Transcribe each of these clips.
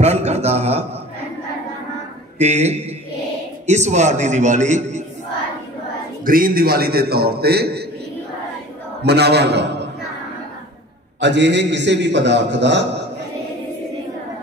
ਪ੍ਰਣ ਕਰਦਾ ਹਾਂ ਕਿ ਇਸ ਵਾਰ ਦੀ ਦੀਵਾਲੀ ਗ੍ਰੀਨ ਦੀਵਾਲੀ ਦੇ ਤੌਰ ਤੇ ਮਨਾਵਾਂਗਾ। ਅਜਿਹੇ ਕਿਸੇ ਵੀ ਪਦਾਰਥ ਦਾ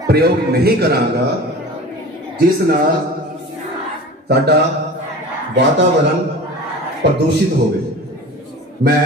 ਪ੍ਰਯੋਗ ਨਹੀਂ ਕਰਾਂਗਾ, ਜਿਸ ਨਾਲ ਸਾਡਾ ਵਾਤਾਵਰਣ ਪ੍ਰਦੂਸ਼ਿਤ ਹੋਵੇ। ਮੈਂ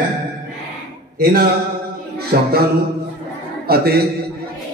ਇਹਨਾਂ ਸ਼ਬਦਾਂ ਨੂੰ ਅਤੇ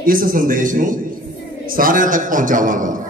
ਇਸ ਸੰਦੇਸ਼ ਨੂੰ ਸਾਰਿਆਂ ਤੱਕ ਪਹੁੰਚਾਵਾਂਗਾ।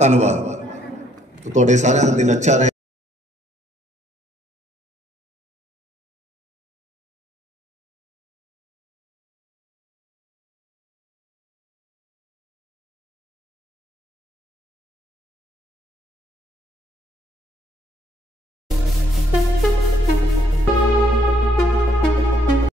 ਧੰਨਵਾਦ। ਤੁਹਾਡੇ ਸਾਰਿਆਂ ਦਾ ਦਿਨ ਅੱਛਾ ਰਹੇ।